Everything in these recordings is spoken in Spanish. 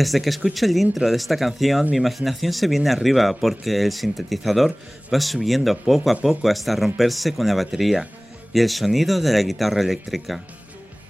Desde que escucho el intro de esta canción, mi imaginación se viene arriba porque el sintetizador va subiendo poco a poco hasta romperse con la batería y el sonido de la guitarra eléctrica.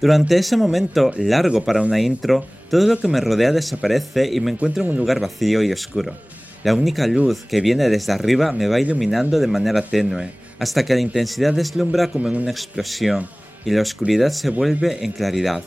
Durante ese momento largo para una intro, todo lo que me rodea desaparece y me encuentro en un lugar vacío y oscuro. La única luz que viene desde arriba me va iluminando de manera tenue, hasta que la intensidad deslumbra como en una explosión y la oscuridad se vuelve en claridad.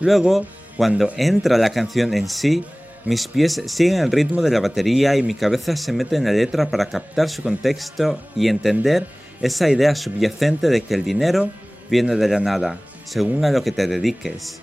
Luego cuando entra la canción en sí, mis pies siguen el ritmo de la batería y mi cabeza se mete en la letra para captar su contexto y entender esa idea subyacente de que el dinero viene de la nada, según a lo que te dediques.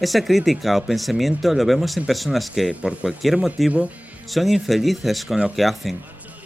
Esa crítica o pensamiento lo vemos en personas que, por cualquier motivo, son infelices con lo que hacen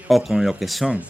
o con lo que son.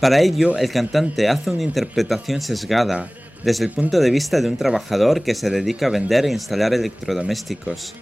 Para ello, el cantante hace una interpretación sesgada, desde el punto de vista de un trabajador que se dedica a vender e instalar electrodomésticos,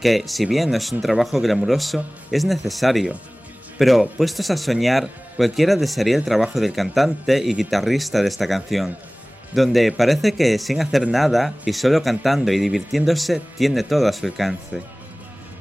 que si bien no es un trabajo glamuroso, es necesario. Pero, puestos a soñar, cualquiera desearía el trabajo del cantante y guitarrista de esta canción, donde parece que sin hacer nada y solo cantando y divirtiéndose tiene todo a su alcance.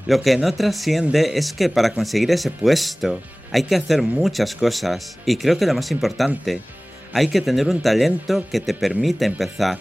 Lo que no trasciende es que para conseguir ese puesto hay que hacer muchas cosas, y creo que lo más importante, hay que tener un talento que te permita empezar.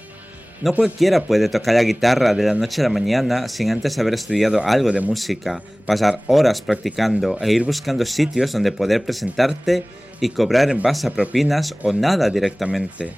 No cualquiera puede tocar la guitarra de la noche a la mañana sin antes haber estudiado algo de música, pasar horas practicando e ir buscando sitios donde poder presentarte y cobrar en base a propinas o nada directamente.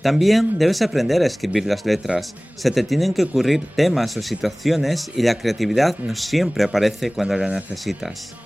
También debes aprender a escribir las letras, se te tienen que ocurrir temas o situaciones y la creatividad no siempre aparece cuando la necesitas.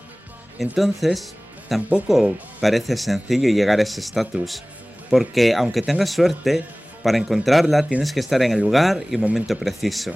Entonces, tampoco parece sencillo llegar a ese estatus, porque aunque tengas suerte, para encontrarla tienes que estar en el lugar y momento preciso.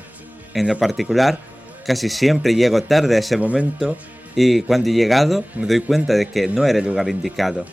En lo particular, casi siempre llego tarde a ese momento y cuando he llegado me doy cuenta de que no era el lugar indicado.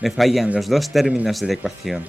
Me fallan los dos términos de la ecuación.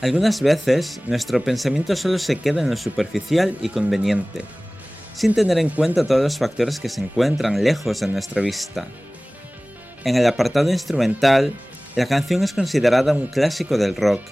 Algunas veces nuestro pensamiento solo se queda en lo superficial y conveniente, sin tener en cuenta todos los factores que se encuentran lejos de nuestra vista. En el apartado instrumental la canción es considerada un clásico del rock,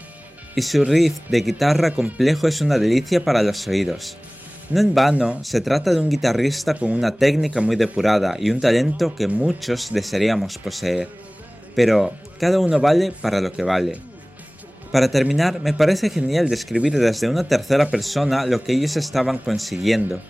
y su riff de guitarra complejo es una delicia para los oídos. No en vano, se trata de un guitarrista con una técnica muy depurada y un talento que muchos desearíamos poseer. Pero cada uno vale para lo que vale. Para terminar, me parece genial describir desde una tercera persona lo que ellos estaban consiguiendo,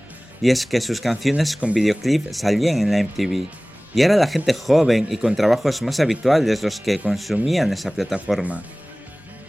y es que sus canciones con videoclip salían en la MTV, y era la gente joven y con trabajos más habituales los que consumían esa plataforma.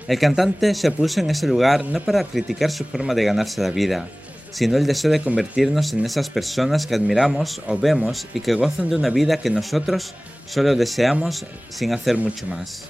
El cantante se puso en ese lugar no para criticar su forma de ganarse la vida, sino el deseo de convertirnos en esas personas que admiramos o vemos y que gozan de una vida que nosotros solo deseamos sin hacer mucho más.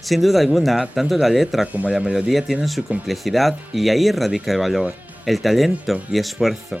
Sin duda alguna, tanto la letra como la melodía tienen su complejidad y ahí radica el valor, el talento y esfuerzo.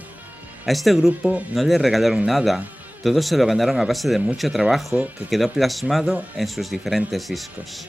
A este grupo no le regalaron nada, todo se lo ganaron a base de mucho trabajo que quedó plasmado en sus diferentes discos.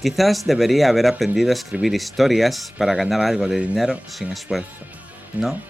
Quizás debería haber aprendido a escribir historias para ganar algo de dinero sin esfuerzo, ¿no?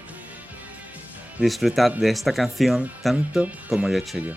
Disfrutad de esta canción tanto como lo he hecho yo.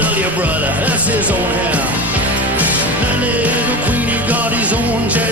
tell your brother that's his own hair. And the queenie got his own jail.